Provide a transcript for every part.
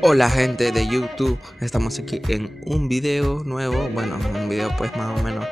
Hola gente de YouTube, estamos aquí en un video nuevo, bueno, un video pues más o menos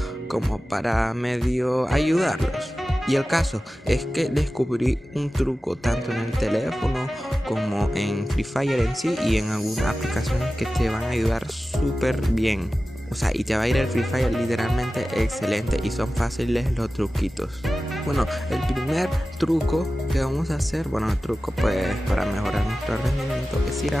como para medio ayudarlos. Y el caso es que descubrí un truco tanto en el teléfono como en Free Fire en sí y en algunas aplicaciones que te van a ayudar súper bien. O sea, y te va a ir el Free Fire literalmente excelente y son fáciles los truquitos. Bueno, el primer truco que vamos a hacer, bueno, el truco pues para mejorar nuestro rendimiento es ir a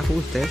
ajustes,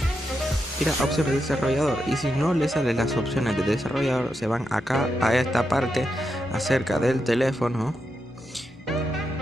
ir a opciones de desarrollador. Y si no le salen las opciones de desarrollador se van acá a esta parte acerca del teléfono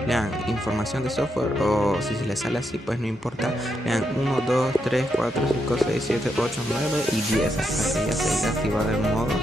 lean información de software o si se les sale así pues no importa. Lean 1 2 3 4 5 6 7 8 9 y 10 hasta que ya se activado el modo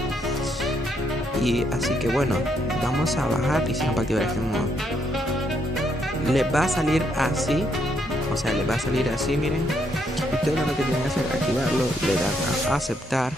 y así que bueno vamos a bajar y si para activar este modo les va a salir así o sea les va a salir así miren. Ustedes lo que tienen que hacer activarlo le dan a aceptar.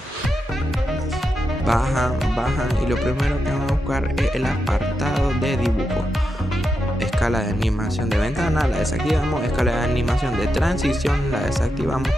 Bajan bajan y lo primero que van a buscar es el apartado de dibujo. Escala de animación de ventana, la desactivamos, escala de animación de transición, la desactivamos,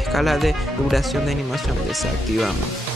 escala de duración de animación, desactivamos.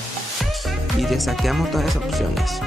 Y desactivamos todas esas opciones.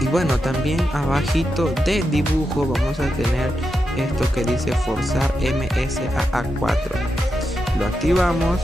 Y bueno, también abajito de dibujo vamos a tener esto que dice forzar MSAA4. Lo activamos.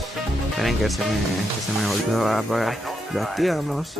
Esperen que se me, que se me olvidó apagar. Lo activamos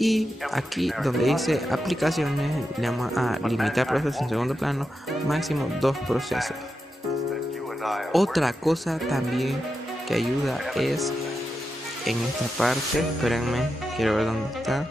y aquí donde dice aplicaciones le vamos a limitar procesos en segundo plano máximo dos procesos otra cosa también que ayuda es en esta parte espérenme quiero ver dónde está.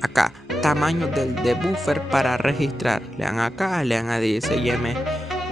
Acá tamaño del debuffer para registrar. Le dan acá le dan a DSM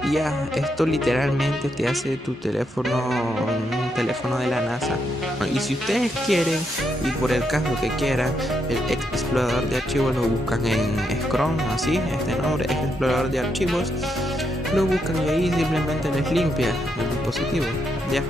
y ya esto literalmente te hace tu teléfono un teléfono de la NASA. Y si ustedes quieren y por el caso que quieran el explorador de archivos lo buscan en Chrome así este nombre explorador de archivos lo buscan y ahí simplemente les limpia el dispositivo ya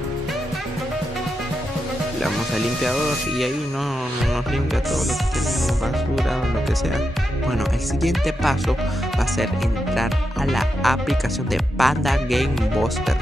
le damos al limpiador y ahí no, nos limpia todo lo que tenemos basura o lo que sea. Bueno el siguiente paso va a ser entrar a la aplicación de Panda Game Buster.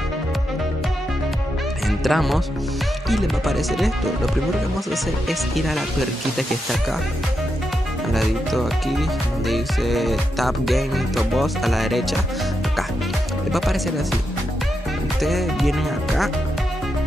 Entramos y le va a aparecer esto. Lo primero que vamos a hacer es ir a la tuerquita que está acá. Al ladito aquí dice Tab Game to Boss a la derecha acá. Le va a aparecer así. Ustedes vienen acá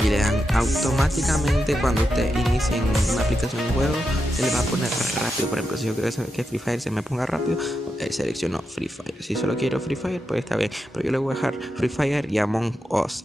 y le dan automáticamente cuando ustedes inicien una aplicación de juego se le va a poner rápido. Por ejemplo si yo quiero que Free Fire se me ponga rápido eh, selecciono Free Fire. Si solo quiero Free Fire pues está bien pero yo le voy a dejar Free Fire y Among Us.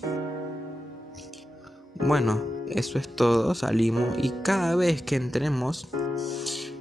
Bueno, eso es todo, salimos y cada vez que entremos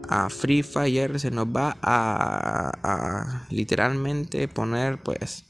a Free Fire se nos va a, literalmente poner pues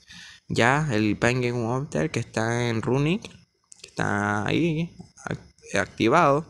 ya el Penguin Water que está en Runic, está ahí activado.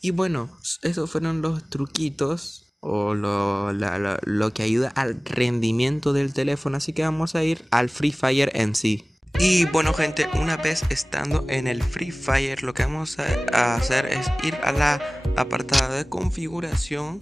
Y bueno, esos fueron los truquitos o lo, lo que ayuda al rendimiento del teléfono. Así que vamos a ir al Free Fire en sí. Y bueno gente, una vez estando en el Free Fire, lo que vamos a hacer es ir a la apartada de configuración.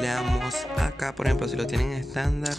Le damos acá, por ejemplo, si lo tienen en estándar,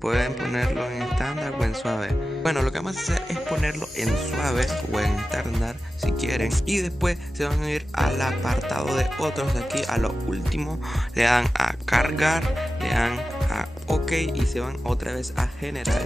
pueden ponerlo en estándar o en suave. Bueno, lo que vamos a hacer es ponerlo en suave o en estándar si quieren. Y después se van a ir al apartado de otros aquí a lo último. Le dan a cargar, le dan a OK y se van otra vez a general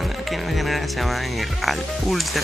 aquí en general se van a ir al ultra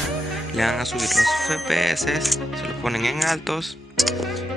le van a subir los fps se los ponen en altos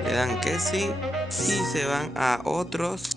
le dan que sí y se van a otros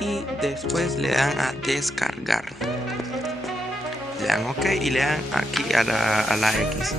y después le dan a descargar. Le dan ok y le dan aquí a la, a la x.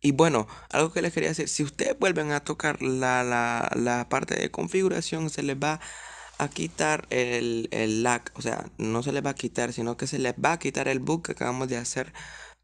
Y bueno, algo que les quería decir, si ustedes vuelven a tocar la, la, la parte de configuración, se les va quitar el, el lag, o sea, no se le va a quitar, sino que se les va a quitar el bug que acabamos de hacer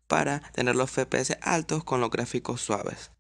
para tener los FPS altos con los gráficos suaves.